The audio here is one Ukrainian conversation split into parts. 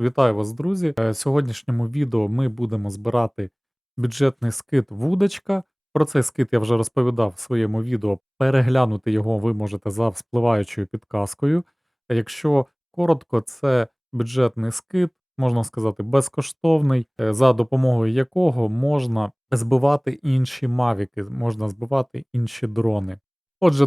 Вітаю вас, друзі! Е, В сьогоднішньому відео ми будемо збирати бюджетний скит вудочка. Про цей скит я вже розповідав в своєму відео. Переглянути його ви можете за вспливаючою підказкою. Якщо коротко, це бюджетний скит, можна сказати, безкоштовний, е, за допомогою якого можна збивати інші мавіки, можна збивати інші дрони. Отже,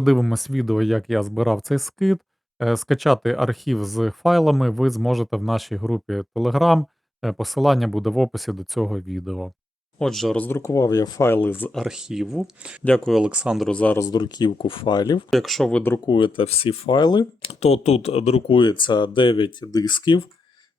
дивимось відео, як я збирав цей скит. Е, Скачати архів з файлами ви зможете в нашій групі Telegram. Е, Посилання буде в описі до цього відео. Отже, роздрукував я файли з архіву. Дякую Олександру за роздруківку файлів. Якщо ви друкуєте всі файли, то тут друкується 9 дисків.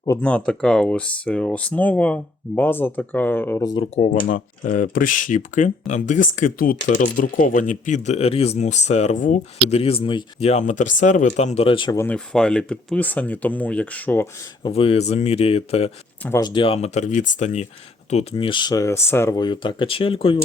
Одна така ось е, основа, база така роздрукована, е, прищіпки. Диски тут роздруковані під різну серву, під різний діаметр серви. Там, до речі, вони в файлі підписані, тому якщо ви заміряєте ваш діаметр відстані тут між е, сервою та качелькою,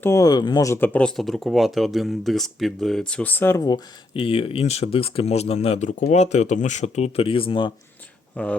то можете просто друкувати один диск під цю серву, і інші диски можна не друкувати, тому що тут різна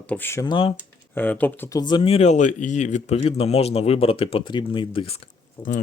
товщина. Е, Тобто тут заміряли, і відповідно можна вибрати потрібний диск.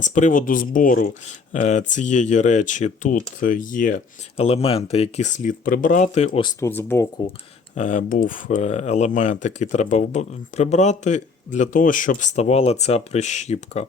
З приводу збору е, цієї речі, тут є елементи, які слід прибрати. Ось тут збоку е, був е, елемент, який треба прибрати, для того, щоб вставала ця прищіпка.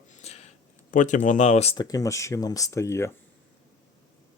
Потім вона ось таким чином стає.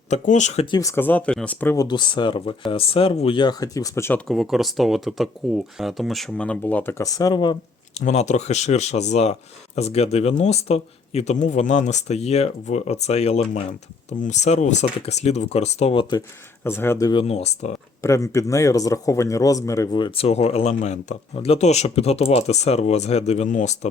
Також хотів сказати з приводу серви. Е, Серву я хотів спочатку використовувати таку, е, тому що в мене була така серва. Вона трохи ширша за SG90, і тому вона не стає в оцей елемент. Тому серву все-таки слід використовувати SG90. Прямо під неї розраховані розміри цього елемента. Для того, щоб підготувати серву SG90,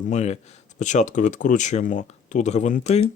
ми спочатку відкручуємо тут гвинти.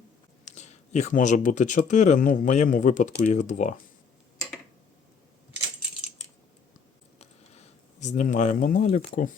Їх може бути 4, ну в моєму випадку їх 2. Знімаємо наліпку.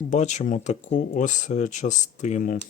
Бачимо таку ось е, частину.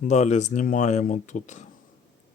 Далі знімаємо тут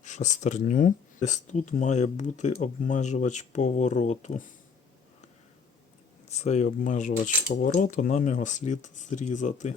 шестерню. Десь тут має бути обмежувач повороту. Цей обмежувач повороту, нам його слід зрізати.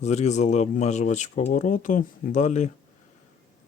Зрізали обмежувач повороту, далі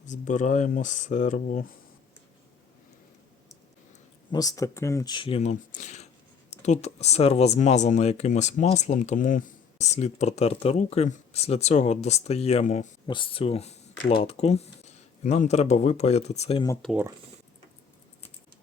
збираємо серву. Ось таким чином. Тут серва змазана якимось маслом, тому слід протерти руки. Після цього достаємо ось цю платку. І нам треба випаяти цей мотор.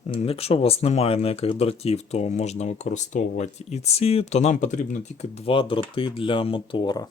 Якщо у вас немає ніяких дротів, то можна використовувати і ці, то нам потрібно тільки два дроти для мотора.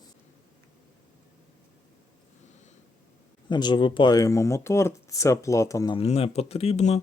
Отже, випаюємо мотор, ця плата нам не потрібна.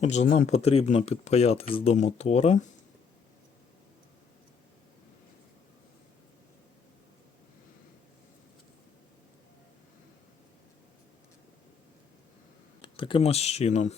Отже, нам потрібно підпаятись до мотора. Таким ось чином.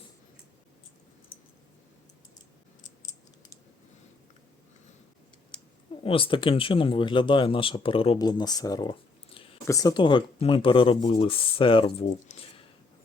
Ось таким чином виглядає наша перероблена серва. Після того, як ми переробили серву,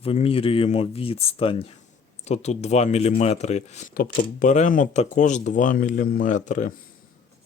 вимірюємо відстань, то тут 2 мм. Тобто беремо також 2 мм.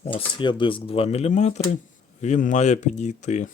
Ось є диск 2 мм, він має підійти.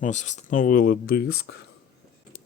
Ось встановили диск,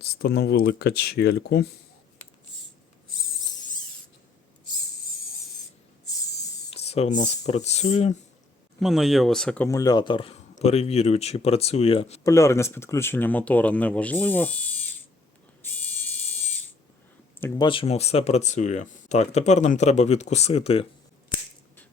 встановили качельку. Це в нас працює. У мене є ось акумулятор. Перевірю, чи працює. Полярність підключення мотора не важлива. Як бачимо, все працює. Так, тепер нам треба відкусити.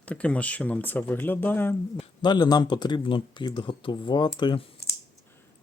Таким чином це виглядає. Далі нам потрібно підготувати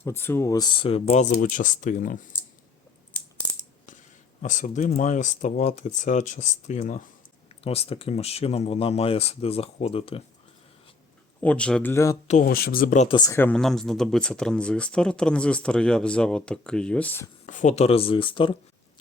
оцю ось базову частину. А сюди має ставати ця частина. Ось таким чином вона має сюди заходити. Отже, для того, щоб зібрати схему, нам знадобиться транзистор. Транзистор я взяв отакий ось фоторезистор,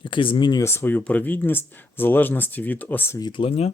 який змінює свою провідність в залежності від освітлення.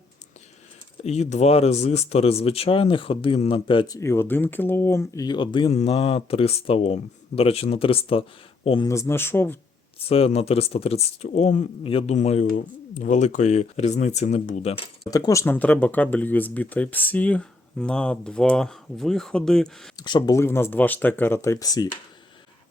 І два резистори звичайних, один на 5,1 кОм і один на 300 Ом. До речі, на 300 Ом не знайшов. Це на 330 Ом. Я думаю, великої різниці не буде. Також нам треба кабель USB Type-C на два виходи, щоб були в нас два штекера Type-C.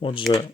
Отже,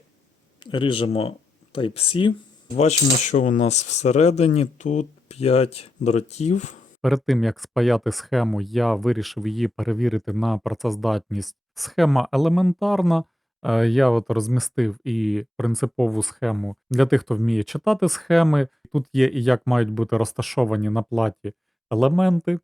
ріжемо Type-C. Бачимо, що у нас всередині тут 5 дротів. Перед тим як спаяти схему, я вирішив її перевірити на працездатність. Схема елементарна. Е, Я от розмістив і принципову схему для тих, хто вміє читати схеми. Тут є і як мають бути розташовані на платі елементи.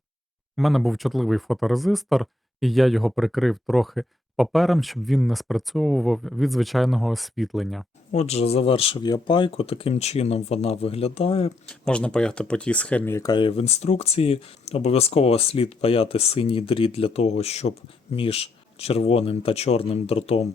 У мене був чутливий фоторезистор, і я його прикрив трохи папером, щоб він не спрацьовував від звичайного освітлення. Отже, завершив я пайку. Таким чином вона виглядає. Можна паяти по тій схемі, яка є в інструкції. Обов'язково слід паяти синій дріт для того, щоб між червоним та чорним дротом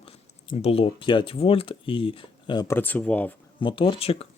було 5 вольт і е, працював моторчик.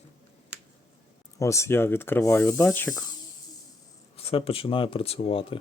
Ось я відкриваю датчик, все починає працювати.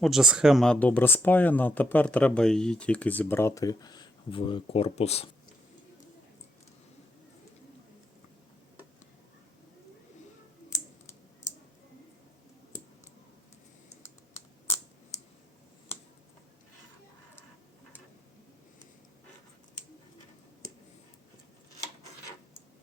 Отже, схема добре спаяна, тепер треба її тільки зібрати в корпус.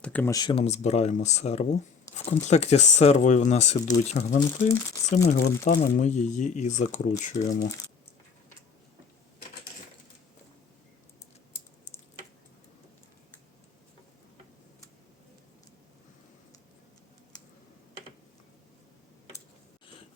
Таким чином збираємо серву. Комплекті з сервою в нас ідуть гвинти. Цими гвинтами ми її і закручуємо.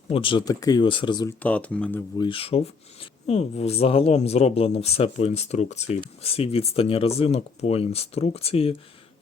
Отже, такий ось результат в мене вийшов. Ну, загалом зроблено все по інструкції. Всі відстані резинок по інструкції.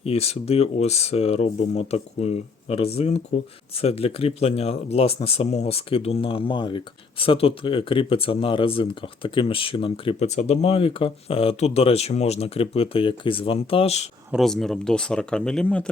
І сюди ось е, робимо таку резинку. Це для кріплення власне самого скиду на Mavic. Все тут е, кріпиться на резинках. Таким чином кріпиться до Mavic. Е, Тут, до речі, можна кріпити якийсь вантаж розміром до 40 мм,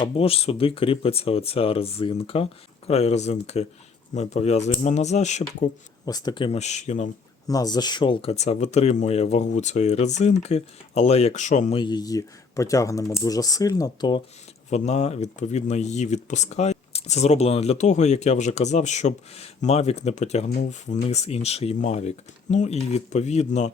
або ж сюди кріпиться оця резинка. Край резинки ми пов'язуємо на защіпку. Ось таким чином. У нас защолка ця витримує вагу цієї резинки, але якщо ми її потягнемо дуже сильно, то вона відповідно її відпускає. Це зроблено для того, як я вже казав, щоб Mavic не потягнув вниз інший Mavic. Ну і відповідно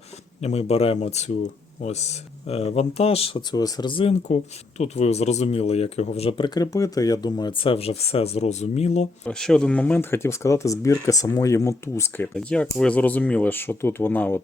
ми беремо цю ось е, вантаж, оцю ось резинку. Тут ви зрозуміли, як його вже прикріпити. Я думаю, це вже все зрозуміло. Ще один момент хотів сказати збірки самої мотузки. Як ви зрозуміли, що тут вона от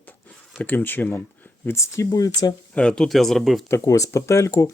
таким чином відстібується. Е, Тут я зробив таку ось петельку,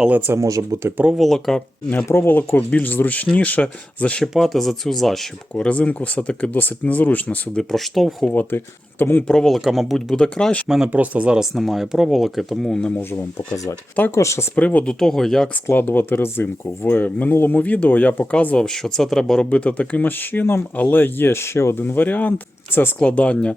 але це може бути проволока. Е, Проволоку більш зручніше защіпати за цю защіпку. Резинку все-таки досить незручно сюди проштовхувати. Тому проволока, мабуть, буде краще. У мене просто зараз немає проволоки, тому не можу вам показати. Також з приводу того, як складувати резинку. В минулому відео я показував, що це треба робити таким чином, але є ще один варіант це складання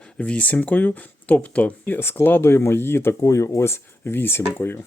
вісімкою. Тобто складуємо її такою ось вісімкою.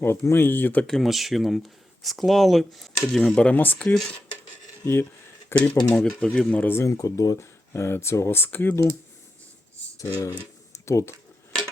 От Ми її таким чином склали. Тоді ми беремо скид і кріпимо відповідно резинку до е, цього скиду. Тут,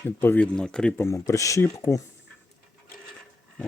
відповідно, кріпимо прищіпку.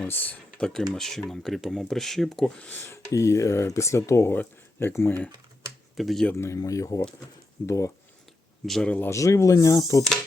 Ось таким чином кріпимо прищіпку. І е, після того, як ми під'єднуємо його до джерела живлення, тут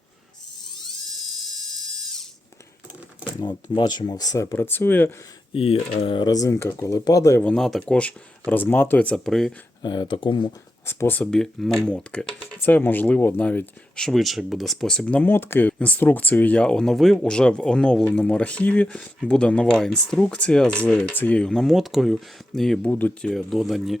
От, Бачимо, все працює. І е, резинка, коли падає, вона також розматується при е, такому способі намотки. Це, можливо, навіть швидший буде спосіб намотки. Інструкцію я оновив, уже в оновленому архіві буде нова інструкція з цією намоткою, і будуть е, додані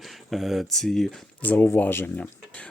ці зауваження.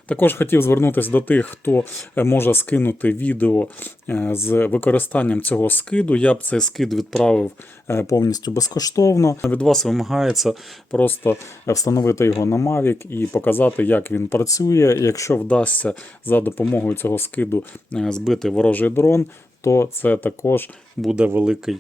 Також хотів звернутися до тих, хто е, може скинути відео е, з використанням цього скиду. Я б цей скид відправив е, повністю безкоштовно. Від вас вимагається просто встановити його на Mavic і показати, як він працює. Якщо вдасться за допомогою цього скиду збити ворожий дрон, то це також буде великий.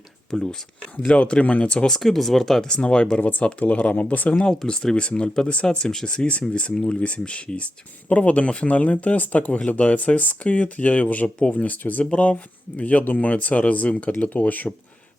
Для отримання цього скиду звертайтесь на Viber, WhatsApp, Telegram або Signal плюс 38050 768 8086. Проводимо фінальний тест. Так виглядає цей скид. Я його вже повністю зібрав. Я думаю, ця резинка для того, щоб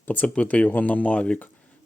поцепити його на Mavic,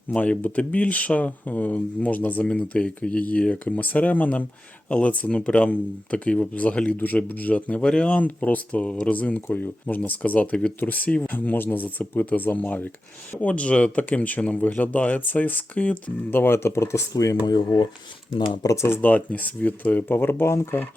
має бути більша. Е, Можна замінити її якимось ременем, але це ну прям такий взагалі дуже бюджетний варіант. Просто резинкою, можна сказати, від трусів можна зацепити за Mavic. Отже, таким чином виглядає цей скид. Давайте протестуємо його на працездатність від павербанка.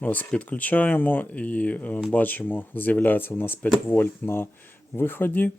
Ось підключаємо і е, бачимо, з'являється в нас 5 вольт на виході.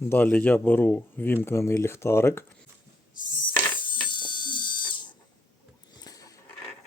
Далі я беру вімкнений ліхтарик.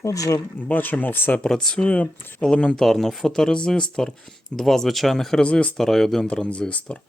Отже, бачимо, все працює. Елементарно фоторезистор, два звичайних резистора і один транзистор.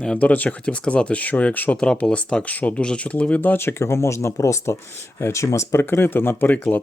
Е, До речі, хотів сказати, що якщо трапилось так, що дуже чутливий датчик, його можна просто е, чимось прикрити, наприклад,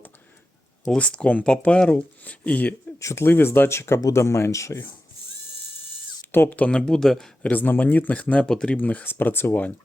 листком паперу, і чутливість датчика буде меншою. Тобто не буде різноманітних непотрібних спрацювань.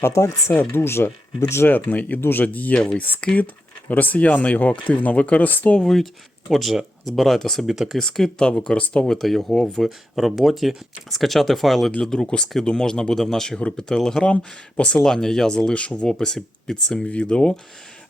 А так, це дуже бюджетний і дуже дієвий скид. Росіяни його активно використовують. Отже, збирайте собі такий скид та використовуйте його в роботі. Скачати файли для друку скиду можна буде в нашій групі Telegram. Посилання я залишу в описі під цим відео.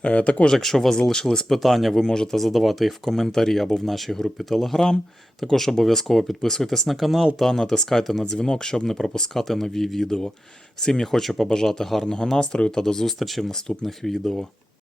Е, Також, якщо у вас залишились питання, ви можете задавати їх в коментарі або в нашій групі Telegram. Також обов'язково підписуйтесь на канал та натискайте на дзвінок, щоб не пропускати нові відео. Всім я хочу побажати гарного настрою та до зустрічі в наступних відео.